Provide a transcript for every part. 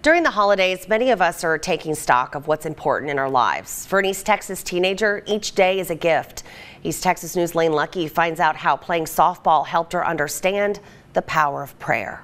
During the holidays, many of us are taking stock of what's important in our lives. For an East Texas teenager, each day is a gift. East Texas News Lane Luckie finds out how playing softball helped her understand the power of prayer.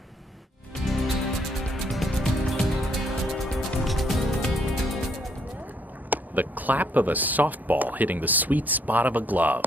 The clap of a softball hitting the sweet spot of a glove.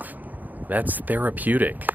That's therapeutic.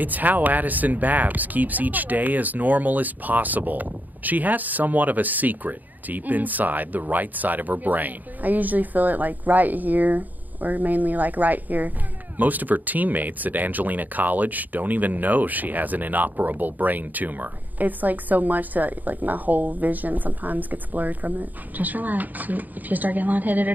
It's how Addison Babbs keeps each day as normal as possible. She has somewhat of a secret deep mm. inside the right side of her brain. I usually feel it like right here, or mainly like right here. Most of her teammates at Angelina College don't even know she has an inoperable brain tumor. It's like so much that like my whole vision sometimes gets blurred from it. Just relax. If you start getting lightheaded or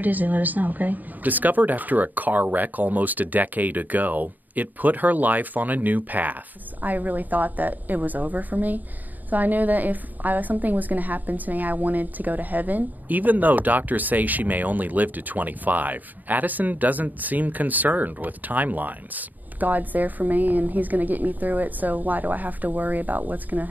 dizzy, let us know, okay? Discovered after a car wreck almost a decade ago, it put her life on a new path. I really thought that it was over for me. So I knew that if I, something was going to happen to me, I wanted to go to heaven. Even though doctors say she may only live to 25, Addison doesn't seem concerned with timelines. God's there for me and He's going to get me through it, so why do I have to worry about what's going to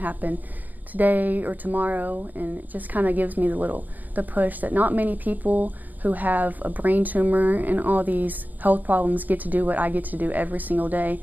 happen today or tomorrow? And it just kind of gives me the little the push that not many people who have a brain tumor and all these health problems get to do what I get to do every single day.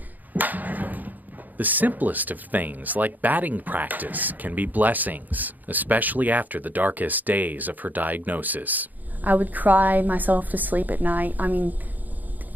The simplest of things, like batting practice, can be blessings, especially after the darkest days of her diagnosis. I would cry myself to sleep at night. I mean,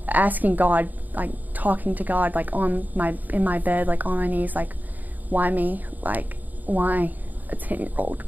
asking God, like talking to God, like on my in my bed, like on my knees, like, why me? Like, why a ten year old?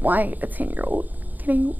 why a ten year old getting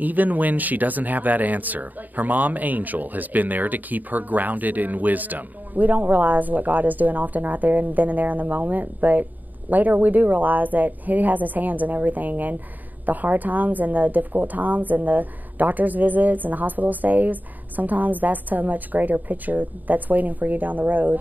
even when she doesn't have that answer, her mom, Angel, has been there to keep her grounded in wisdom. We don't realize what God is doing often right there and then and there in the moment, but later we do realize that He has His hands in everything. And the hard times and the difficult times and the doctor's visits and hospital stays, sometimes that's to a much greater picture that's waiting for you down the road.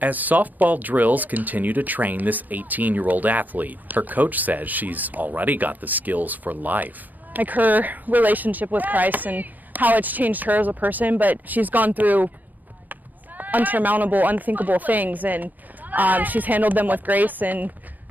As softball drills continue to train this 18 year old athlete, her coach says she's already got the skills for life like her relationship with Christ and how it's changed her as a person, but she's gone through unsurmountable, unthinkable things, and um, she's handled them with grace, and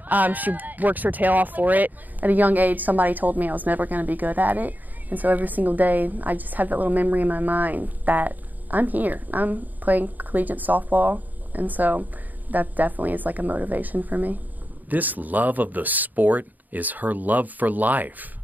um, she works her tail off for it. At a young age, somebody told me I was never going to be good at it, and so every single day, I just have that little memory in my mind that I'm here. I'm playing collegiate softball, and so that definitely is like a motivation for me. This love of the sport is her love for life.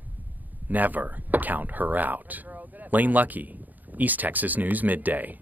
Never count her out. Lane Luckie, East Texas News Midday.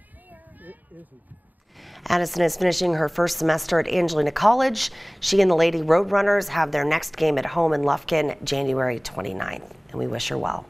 Addison is finishing her first semester at Angelina College. She and the Lady Roadrunners have their next game at home in Lufkin January 29th, and we wish her well.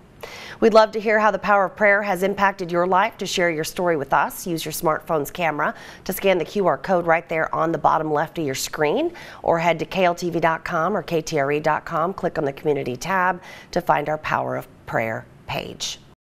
We'd love to hear how the power of prayer has impacted your life. To share your story with us, use your smartphone's camera to scan the QR code right there on the bottom left of your screen, or head to kltv.com or ktre.com. Click on the community tab to find our Power of Prayer page.